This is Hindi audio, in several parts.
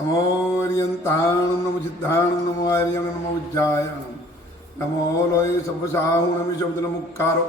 നമോര്യന്താണം നമ ചിദ്ധാണം നമോ ആര്യം നമോ വിദ്യായണം നമോ ലോയ സർവസാഹുണമി ശബ്ദനമുക്കാരോ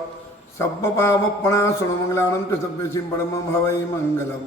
സർവപാവപ്പണാസുണമംഗലാണം സഭ്യസിം പരമം ഹവൈ മംഗലം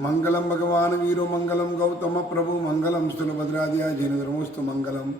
മംഗളം ഭഗവാൻ വീരോ മംഗളം ഗൗതമ പ്രഭു മംഗളം സ്ഥലഭദ്രാദിയ ജൈനധർമ്മോസ്തു മംഗളം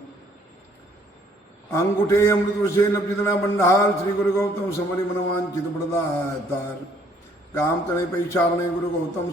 अंगूठे अमृतोषे लब्जितना ശ്രീ ഗുരു गुरु സമരി മനവാൻ मनवान चितप्रदातार काम तने पैशारणे गुरु गौतम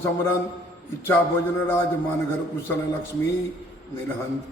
इच्छा भोजन राज मन घर कुशल लक्ष्मी निरहंत।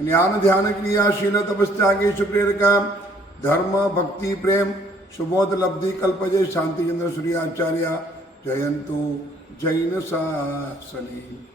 ज्ञान ध्यान क्रियाशील तपस्या की सुप्रेर का धर्म, भक्ति, प्रेम, सुबोध लब्धि कल्पजे शांति चंद्र सूर्याचार्य, जयंतु जैन सासनी।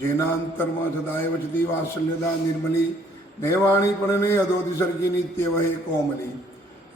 जैनांतर्म सदाय वचती वात्सल्यदा निर्मली, नैवाणी पणने अदोति सर्गी नित्य वहे कोमली।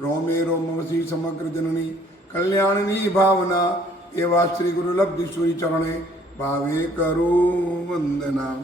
रोमे रोमवसी समग्र जननी, कल्याणनी भावना, एवा श्री गुरुलब्धि सूरी चरणे। એવા શ્રી ગુરુ લબ્ધિ સૂરી ચરણે ભાવે કરું વંદના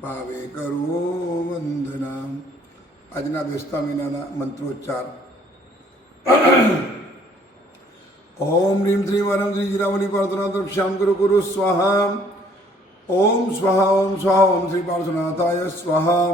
ભાવે કરું વંદના આજના બેસતા મહિનાના મંત્રોચ્ચાર ઓમ રીમ શ્રી વરમ શ્રી જીરાવલી પ્રાર્થના દ્રક્ષ્યામ ગુરુ ગુરુ સ્વાહા ઓમ સ્વાહા ઓમ સ્વાહા ઓમ શ્રી પાર્શ્વનાથાય સ્વાહા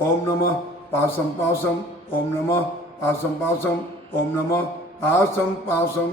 ઓમ નમઃ પાસમ પાસમ ઓમ નમઃ પાસમ પાસમ ઓમ નમઃ પાસમ પાસમ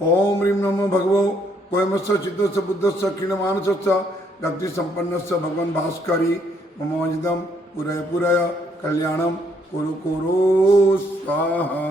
ઓમ રીમ નમઃ ભગવો कोयमस्व सिद्धस्व बुद्धस्व क्षीण मानसस्व गति संपन्नस्व भगवान भास्करी। ममोजदम पुरय पुरय कल्याणम कुरु कुरु स्वाहा।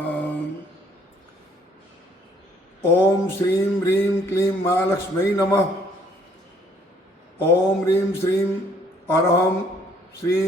ओम श्रीं ह्रीं क्लीं महालक्ष्मी नमः। ओम ह्रीं श्रीं अरहम श्री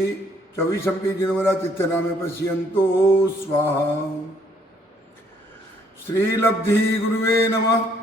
चौबीसंपी जिनवरा तिथनामे पश्यंतो स्वाहा। श्रीलब्धि गुरुवे नमः।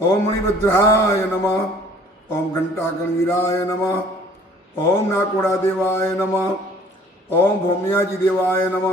ઓમ મણિભદ્રાય નમ ઓમ ઘંટાકણવીરાય નમ ઓમ નાકોડા દેવાય નમ ઓમ ભૌમ્યાજી દેવાય નમ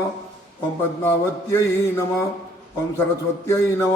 ઓમ પદ્માવત્ય નમ ઓમ સરસ્વત્યય નમ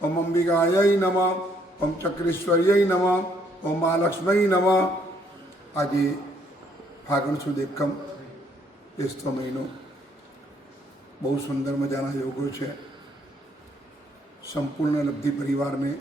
ઓમ અંબિકાય નમ ઓમ ચક્રેશ્વર્ય નમ ઓમ મહાલક્ષ્મય નમ આજે ફાગણ સુધી એકમ બેસતો મહિનો બહુ સુંદર મજાના યોગો છે સંપૂર્ણ લબ્ધિ પરિવારને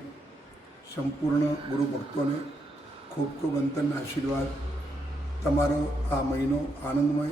સંપૂર્ણ ગુરુ ભક્તોને ખૂબ ખૂબ અંતરના આશીર્વાદ. તમારો આ મહિનો આનંદમય,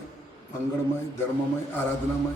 મંગળમય, ધર્મમય, આરાધનામય,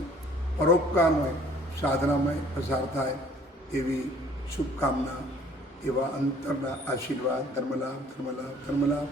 પરોપકારમય, સાધનામય પસાર થાય એવી શુભકામના, એવા અંતરના આશીર્વાદ. ધર્મલાભ ધર્મલાભ ધર્મલાભ.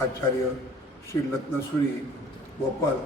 આચાર્ય શ્રી રત્નસુરી ગોપાલ,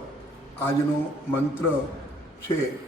આજનો મંત્ર છે,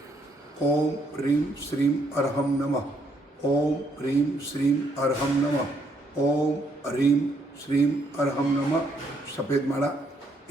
ઓમ રીમ શ્રીમ અરહમ નમઃ. ઓમ રીમ શ્રીમ અરહમ નમઃ ઓમ રીમ શ્રીમ અરહમ નમઃ સફેદ માળા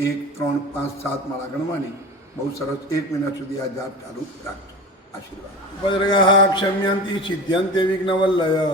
એક ત્રણ પાંચ સાત માળા ગણવાની બહુ સરસ એક મહિના સુધી આ જાપ ચાલુ રાખજો આશીર્વાદ વજ્રગઃ ક્ષમ્યંતિ સિદ્ધ્યંતે વિઘ્નવલ્લય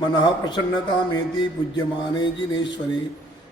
મનઃ પ્રસન્નતા મેતિ પૂજ્યમાને જિનેશ્વરી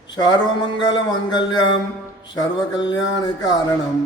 સર્વમંગલ માંગલ્યમ સર્વકલ્યાણ કારણમ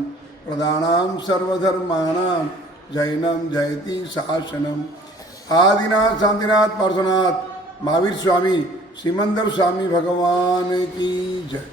પ્રદાનામ સર્વધર્માણામ જૈનમ જયતિ શાસનમ आदिनाथ, शांतिनाथ, पार्श्वनाथ, महावीर स्वामी, सिमंदर स्वामी भगवान की जय।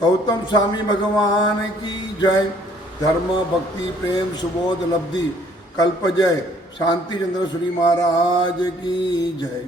गौतम स्वामी भगवान की जय। धर्म, भक्ति, प्रेम, सुबोध, लब्धि, कल्प, जय। शांति चंद्र श्री महाराज की जय।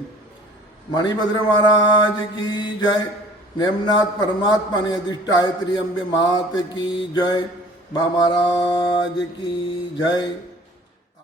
मणिभद्र महाराज की जय। नेमनाथ परमात्मा ने अधिष्ठाय त्रिअम्बे मात की जय। महाराज की जय।